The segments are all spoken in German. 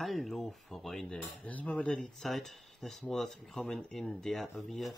Hallo Freunde, es ist mal wieder die Zeit des Monats gekommen, in der wir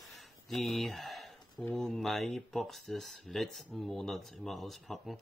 die Mai-Box des letzten Monats immer auspacken.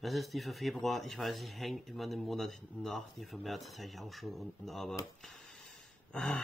Das ist die für Februar, ich weiß, ich hänge immer einen Monat hinten nach, die für März ist eigentlich auch schon unten, aber ah,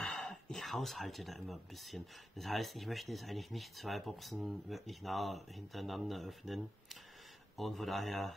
ich haushalte da immer ein bisschen. Das heißt, ich möchte jetzt eigentlich nicht zwei Boxen wirklich nah hintereinander öffnen und von daher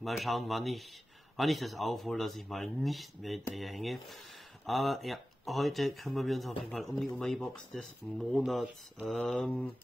mal schauen, wann ich wann ich das aufhole, dass ich mal nicht mehr hinterher hänge. Aber ja, heute kümmern wir uns auf jeden Fall um die Umai-Box des Monats ähm,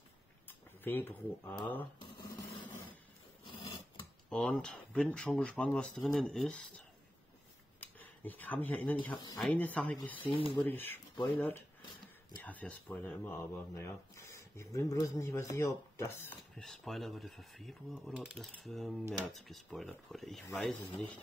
Februar. Und bin schon gespannt, was drinnen ist. Ich kann mich erinnern, ich habe eine Sache gesehen, die wurde gespoilert. Ich hasse ja Spoiler immer, aber naja. Ich bin bloß nicht mehr sicher, ob das gespoilert wurde für Februar oder ob das für März gespoilert wurde. Ich weiß es nicht.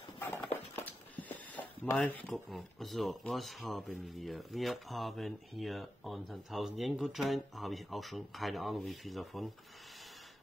Mal gucken. So, was haben wir? Wir haben hier unseren 1000 Yen Gutschein. Habe ich auch schon keine Ahnung, wie viel davon.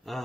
Äh,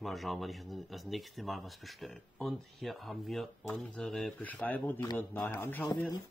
mal schauen, wann ich das nächste Mal was bestelle. Und hier haben wir unsere Beschreibung, die wir uns nachher anschauen werden.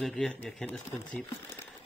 Ihr, kennt das Prinzip.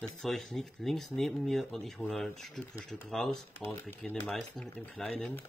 Das Zeug liegt links neben mir und ich hole halt Stück für Stück raus und beginne meistens mit dem kleinen,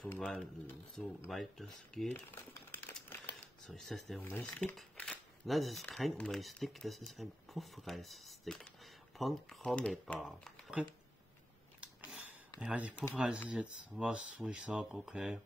so, weil, so weit das geht. So, ist das der Umay-Stick? Nein, das ist kein Umay-Stick, das ist ein Puffreis-Stick. Bar. Okay. Ich weiß nicht, Puffreis ist jetzt was, wo ich sage, okay.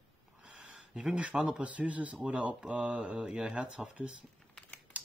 Ich bin gespannt, ob er süß ist oder ob er äh, eher herzhaft ist.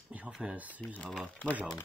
Ich hoffe, er ist süß, aber mal schauen.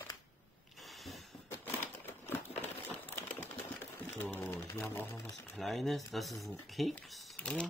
So, hier haben wir auch noch was Kleines. Das ist ein Keks, oder?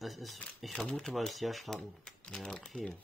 Das ist, ich vermute mal, das Jahr starten. Ja, okay.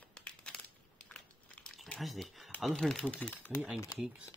Ich weiß nicht. Anfühlen tut sich wie ein Keks.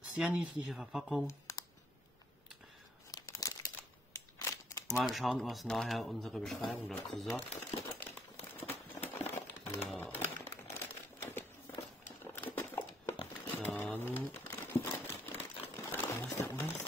Sehr niedliche Verpackung. Mal schauen, was nachher unsere Beschreibung dazu sagt. So. Dann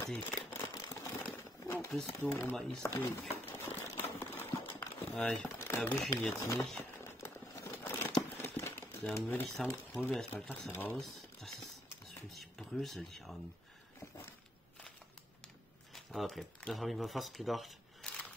Stick. Bist du, Oma Stick? Ah, ich erwische ihn jetzt nicht. Dann würde ich sagen, holen wir erstmal das raus. Das ist, das fühlt sich bröselig an. Okay, das habe ich mir fast gedacht.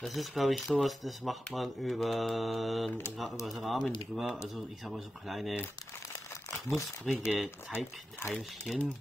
Das ist, glaube ich, sowas, das macht man über, über das Rahmen drüber. Also, ich sage mal so kleine knusprige Teigteilchen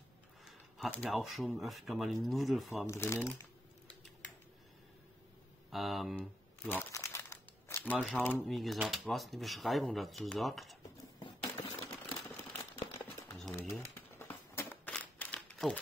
hatten wir auch schon öfter mal in Nudelform drinnen. Ähm, ja. Mal schauen, wie gesagt, was die Beschreibung dazu sagt. Was haben wir hier? Oh,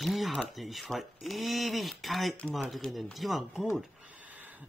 die hatte ich vor Ewigkeiten mal drinnen. Die waren gut.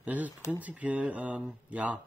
Das ist prinzipiell, ähm, ja,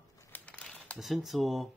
das sind so,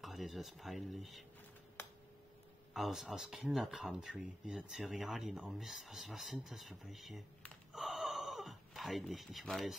Gott, ist das peinlich aus, aus Kindercountry, diese Cerealien. Oh Mist, was, was sind das für welche? Peinlich, ich weiß.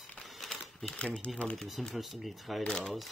Ich kenne mich nicht mal mit dem simpelsten Getreide aus.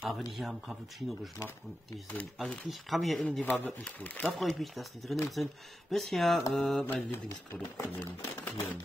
Aber die hier haben Cappuccino-Geschmack und die sind, also ich kann mich erinnern, die waren wirklich gut. Da freue ich mich, dass die drinnen sind. Bisher äh, mein Lieblingsprodukt von den vielen.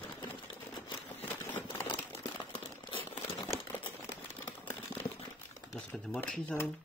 Das könnte Mochi sein.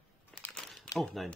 Oh nein,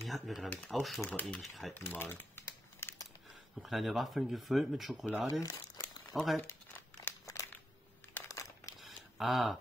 die hatten wir, glaube ich, auch schon vor Ewigkeiten mal. So kleine Waffeln gefüllt mit Schokolade. Okay. Ah.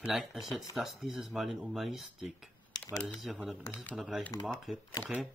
Vielleicht ersetzt das dieses Mal den Umai Stick. Weil das ist ja von der, das ist von der gleichen Marke. Okay.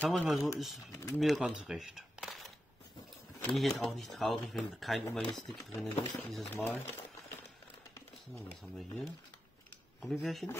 Sagen wir mal so, ist mir ganz recht. Bin ich jetzt auch nicht traurig, wenn kein Umai Stick drinnen ist dieses Mal. So, was haben wir hier? Gummibärchen.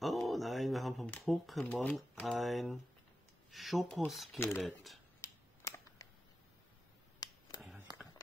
Oh nein, wir haben vom Pokémon ein Schokoskelett.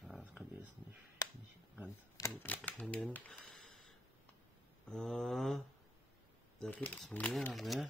Das kann ich jetzt nicht, nicht erkennen. Äh, da gibt es mehrere.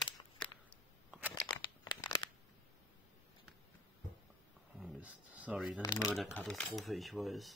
Sorry, das ist mal wieder Katastrophe, ich weiß.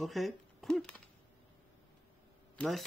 Okay, cool. Nice.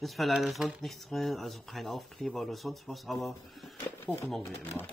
Ist zwar leider sonst nichts drin, also kein Aufkleber oder sonst was, aber Pokémon wie immer.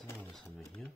So, was haben wir hier?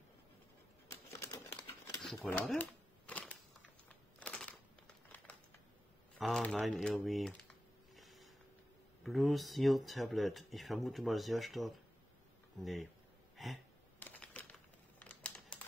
Schokolade. Ah, nein, irgendwie. Blue Seal Tablet. Ich vermute mal sehr stark. Nee. Hä?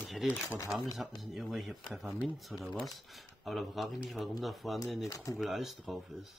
Ich hätte jetzt spontan gesagt, das sind irgendwelche Pfefferminz oder was. Aber da frage ich mich, warum da vorne eine Kugel Eis drauf ist.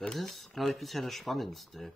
Das ist, glaube ich, bisher das Spannendste.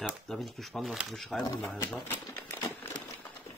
Ja, da bin ich gespannt, was die Beschreibung nachher sagt.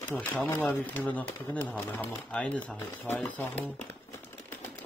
So, schauen wir mal, wie viel wir noch drinnen haben. Wir haben noch eine Sache, zwei Sachen,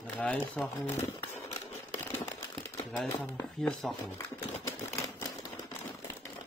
drei Sachen, drei Sachen, vier Sachen.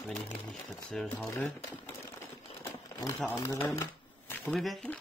Wenn ich mich nicht verzählt habe. Unter anderem Gummibärchen?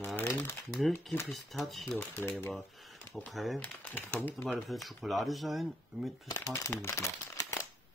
Nein, Milky Pistachio Flavor. Okay, ich vermute mal, das wird Schokolade sein mit Pistaziengeschmack.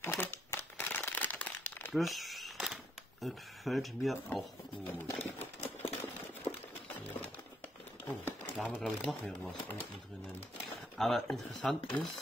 Okay. Das gefällt mir auch gut. So. Oh, da haben wir glaube ich noch irgendwas unten drinnen. Aber interessant ist,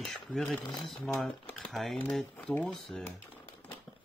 ich spüre dieses Mal keine Dose.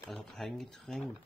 Also kein Getränk.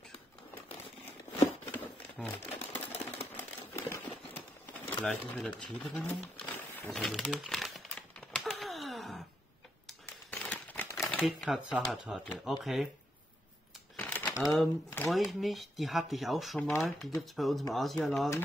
Hm. Vielleicht ist wieder Tee drin. Was haben wir hier? Ah. KitKat Sachertorte. Okay. Ähm, freue ich mich. Die hatte ich auch schon mal. Die gibt es bei uns im Asialaden.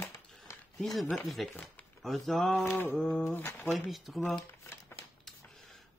Die sind wirklich lecker. Also da äh, freue ich mich drüber.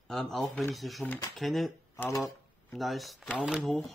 Ähm, auch wenn ich sie schon kenne. Aber nice. Daumen hoch.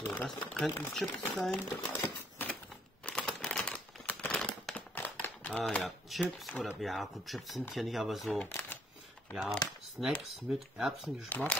So, das könnten Chips sein. Ah ja, Chips oder ja gut, Chips sind hier nicht, aber so ja Snacks mit Erbsengeschmack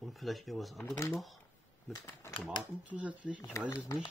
und vielleicht irgendwas anderes noch mit Tomaten zusätzlich. Ich weiß es nicht.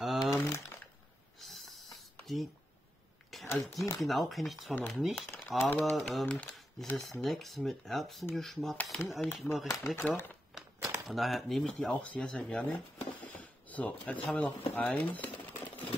Ähm, die also die genau kenne ich zwar noch nicht, aber ähm, diese Snacks mit Erbsengeschmack sind eigentlich immer recht lecker. Von daher nehme ich die auch sehr, sehr gerne. So, jetzt haben wir noch eins,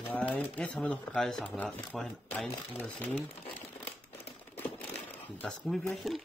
zwei, jetzt haben wir noch drei Sachen. Da hatten wir vorhin eins übersehen. Das Gummibärchen?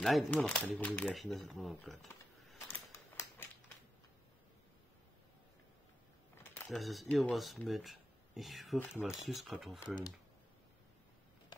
Nein, immer noch keine Gummibärchen. Das ist, oh Gott. Das ist irgendwas mit, ich fürchte mal Süßkartoffeln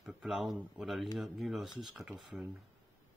mit blauen oder lila, lila Süßkartoffeln.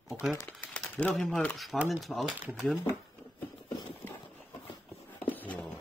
Okay, wird auf jeden Fall spannend zum Ausprobieren. So.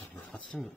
Ich bin trotzdem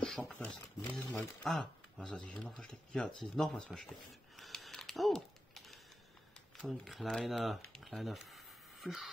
geschockt, dass dieses Mal. Ah, was hat sich hier noch versteckt? Hier hat sich noch was versteckt. Oh, so ein kleiner, kleiner Fisch.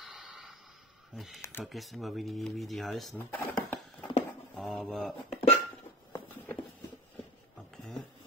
Ich vergesse immer, wie die, wie die heißen. Aber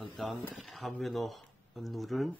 und dann haben wir noch Nudeln.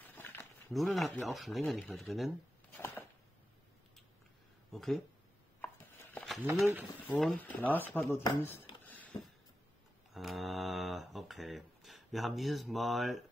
Nudeln hatten wir auch schon länger nicht mehr drinnen. Okay. Nudeln und last but not least. Ah, okay. Wir haben dieses Mal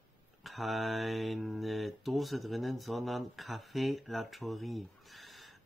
keine Dose drinnen, sondern Café Latourie.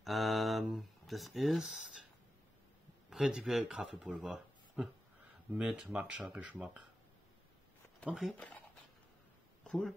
Ähm, das ist prinzipiell Kaffeepulver mit Matcha-Geschmack. Okay. Cool.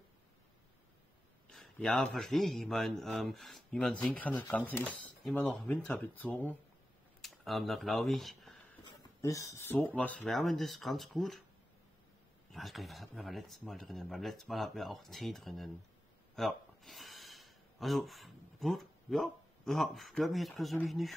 Ja, verstehe ich. Ich meine, ähm, wie man sehen kann, das Ganze ist immer noch winterbezogen. Ähm, da glaube ich, ist so was Wärmendes ganz gut. Ich weiß gar nicht, was hatten wir beim letzten Mal drinnen? Beim letzten Mal hatten wir auch Tee drinnen. Ja. Also, gut, ja. Ja stört mich jetzt persönlich nicht.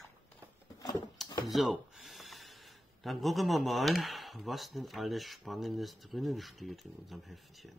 So. Dann gucken wir mal, was denn alles Spannendes drinnen steht in unserem Heftchen.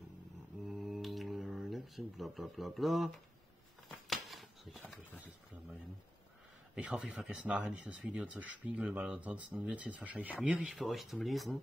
Mm, bla bla bla bla. So, ich halte euch das jetzt mal hin. Ich hoffe, ich vergesse nachher nicht das Video zu spiegeln, weil ansonsten wird es jetzt wahrscheinlich schwierig für euch zum Lesen.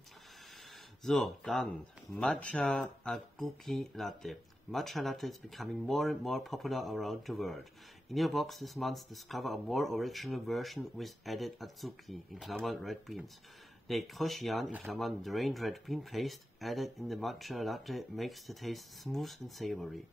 So, dann Matcha Aguki Latte. Matcha latte is becoming more and more popular around the world. In your box this month, discover a more original version with added Atsuki, in Klammern red beans. The Koshian, in Klammern drained red bean paste, added in the matcha latte makes the taste smooth and savory.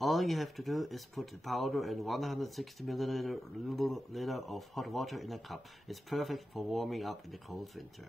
All you have to do is put the powder and 160 milliliter of hot water in a cup. It's perfect for warming up in the cold winter.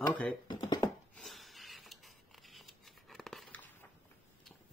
Okay.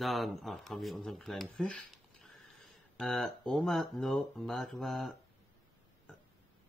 Dann ah, haben wir unseren kleinen Fisch. Äh, Oma no Magwa.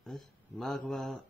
Was? Magwa.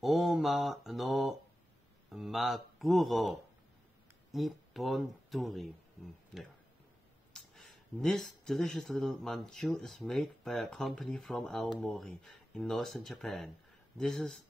Oma no Maguro. Ippon-duri. Hm, ja. This delicious little manchu is made by a company from Aomori in northern Japan. This is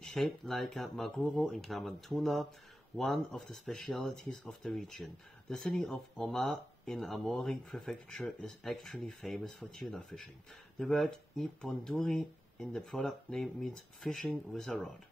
shaped like a maguro in Klammern tuna, one of the specialities of the region. The city of Oma in Amori Prefecture is actually famous for tuna fishing. The word iponduri in the product name means fishing with a rod,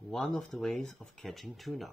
one of the ways of catching tuna.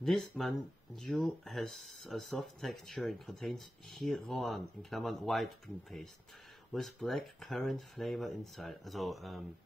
This manju has a soft texture and contains hiroan, in Klammern white bean paste, with black currant flavor inside. Also, um,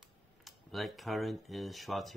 black currant is schwarze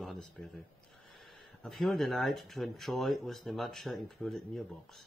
Johannisbeere. A pure delight to enjoy with the matcha included in your box.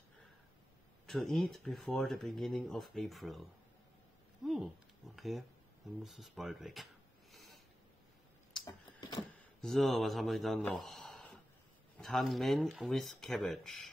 To eat before the beginning of April. Hm, okay, dann muss es bald weg. So, was haben wir dann noch? Tanmen with cabbage.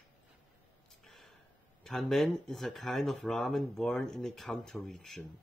Tanmen is a kind of ramen born in the Kanto region.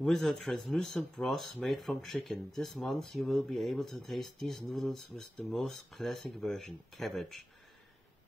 With a translucent broth made from chicken, this month you will be able to taste these noodles with the most classic version, cabbage.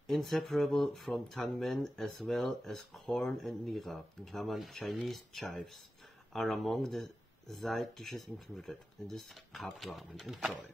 Inseparable from tanmen as well as corn and nira, in Klammern Chinese chives, are among the side dishes included in this cup ramen. Enjoy.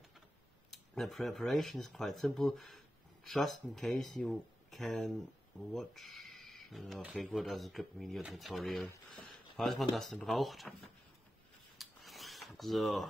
The preparation is quite simple, just in case you can watch. Uh, okay, gut, also es gibt ein Video-Tutorial, falls man das denn braucht. So,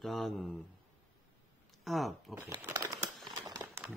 dann. Ah, okay.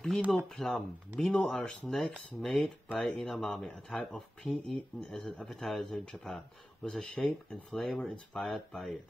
Bino plum. Bino are snacks made by inamame, a type of pea eaten as an appetizer in Japan, with a shape and flavor inspired by it.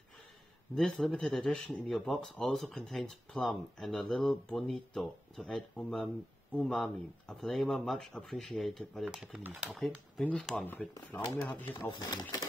This limited edition in your box also contains plum and a little bonito to add umami, umami, a flavor much appreciated by the Japanese. Okay, bin gespannt. Mit Pflaume habe ich jetzt auch noch nicht.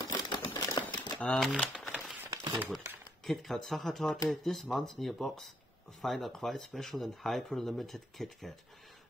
Ähm, gut. Kit Kat Sachertorte. This month in your box find a quite special and hyper limited Kit Kat.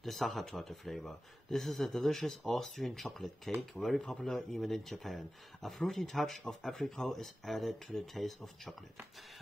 The Sachertorte flavor. This is a delicious Austrian chocolate cake, very popular even in Japan. A fruity touch of apricot is added to the taste of chocolate.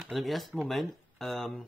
Also im ersten Moment ähm,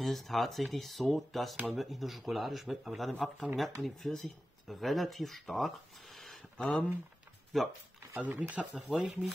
ist es tatsächlich so, dass man wirklich nur Schokolade schmeckt, aber dann im Abgang merkt man die Pfirsich relativ stark. Ähm, ja, also wie gesagt, da freue ich mich.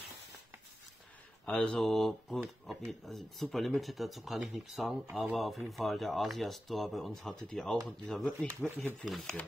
Also gut, die, also super limited, dazu kann ich nichts sagen, aber auf jeden Fall der Asia Store bei uns hatte die auch und dieser wirklich, wirklich empfehlenswert.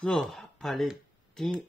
So, Paletti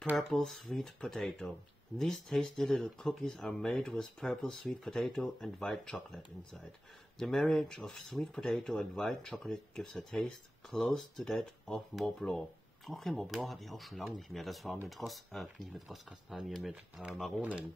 Purple Sweet Potato. These tasty little cookies are made with purple sweet potato and white chocolate inside. The marriage of sweet potato and white chocolate gives a taste close to that of Mont Blanc. Okay, Mont Blanc hatte ich auch schon lange nicht mehr. Das war mit Ross, äh, nicht mit Rosskastanie, mit äh, Maronen.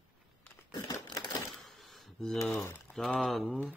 So, dann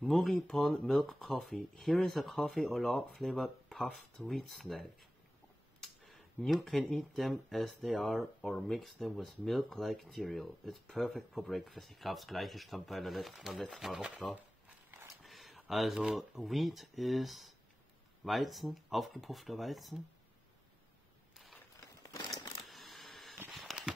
Muripon Milk Coffee. Here is a coffee or law flavored puffed wheat snack. You can eat them as they are or mix them with milk like cereal. It's perfect for breakfast. Ich glaube, das gleiche stand bei der letzten, beim letzten Mal auch da. Also, Wheat ist Weizen, aufgepuffter Weizen.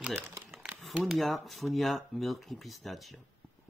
So. Funya, Funya Milky Pistachio.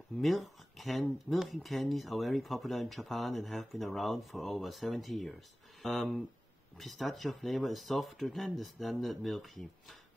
Milk can, milky candies are very popular in Japan and have been around for over 70 years. Um, pistachio flavor is softer than the standard milky.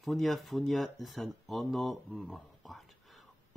Funya Funya is an ono, oh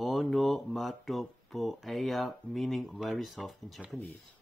onomatopoeia meaning very soft in Japanese.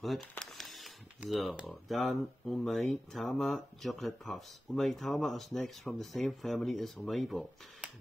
Good. So, dann Umaitama chocolate puffs. Umaitama are snacks from the same family as Umaibo,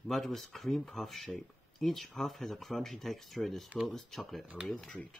but with cream puff shape. Each puff has a crunchy texture and is filled with chocolate, a real treat.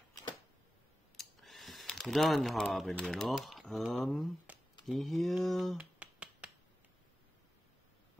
Dann haben wir noch ähm, die hier.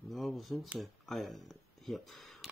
Na, wo sind sie? Ah ja, hier.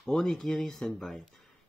Onigiri Senbai.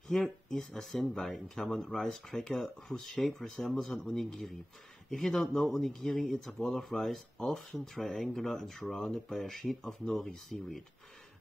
Here is a senbai, in Klammern rice cracker, whose shape resembles an onigiri. If you don't know onigiri, it's a ball of rice, often triangular and surrounded by a sheet of nori seaweed.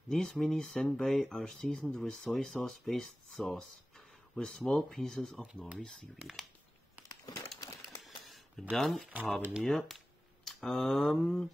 These mini senbei are seasoned with soy sauce based sauce, with small pieces of nori seaweed. Dann haben wir ähm,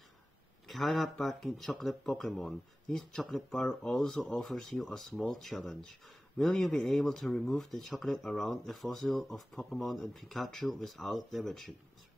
Karabaki Chocolate Pokemon. This chocolate bar also offers you a small challenge. Will you be able to remove the chocolate around the fossil of Pokemon and Pikachu without damaging,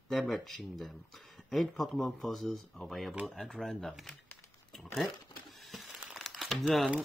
damaging them? Eight Pokemon fossils available at random. Okay. Then,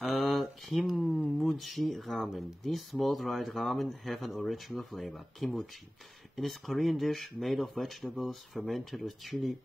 uh, Kimuchi Ramen. These small dried ramen have an original flavor, kimuchi. It is a Korean dish made of vegetables fermented with chili,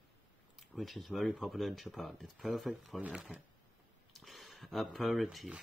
which is very popular in Japan. It's perfect for an aperitif.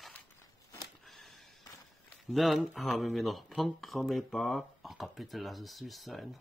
Dann haben wir noch Ponkome Bar. Oh Gott, bitte lass es süß sein.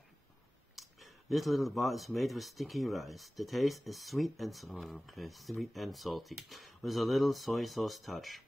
This little bar is made with sticky rice. The taste is sweet and okay, sweet and salty, with a little soy sauce touch.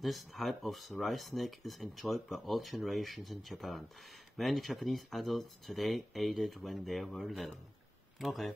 This type of rice snack is enjoyed by all generations in Japan. Many Japanese adults today ate it when they were little. Okay.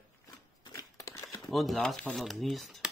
And last but not least,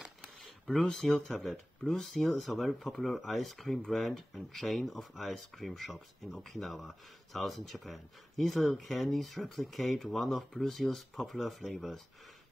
Blue Seal Tablet. Blue Seal is a very popular ice cream brand and chain of ice cream shops in Okinawa, southern Japan. These little candies replicate one of Blue Seal's popular flavors,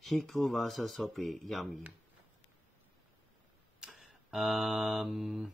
Shiku Wasa Sobe, yummy. Um, ähm,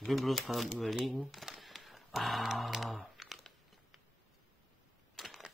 ich bin bloß gerade überlegen. Ah,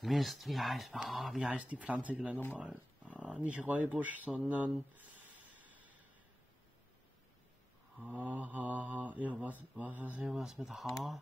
Mist, wie heißt, ah, wie heißt die Pflanze gleich nochmal? Ah, nicht Räubusch, sondern ha, ha, ha, was, was, was, irgendwas mit H.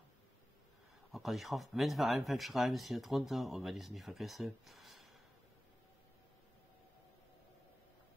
Oh Gott, ich hoffe, wenn es mir einfällt, schreibe es hier drunter und wenn ich es nicht vergesse.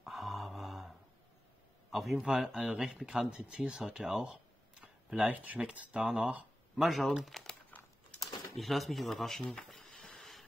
Aber auf jeden Fall eine recht bekannte Teesorte auch. Vielleicht schmeckt es danach. Mal schauen. Ich lasse mich überraschen.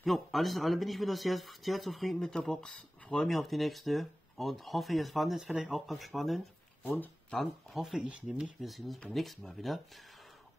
Jo, alles in allem bin ich wieder sehr, sehr zufrieden mit der Box. Freue mich auf die nächste und hoffe, es fand es vielleicht auch ganz spannend. Und dann hoffe ich nämlich, wir sehen uns beim nächsten Mal wieder.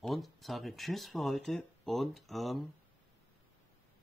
Und sage Tschüss für heute und ähm,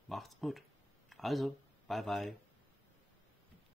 macht's gut. Also, bye bye.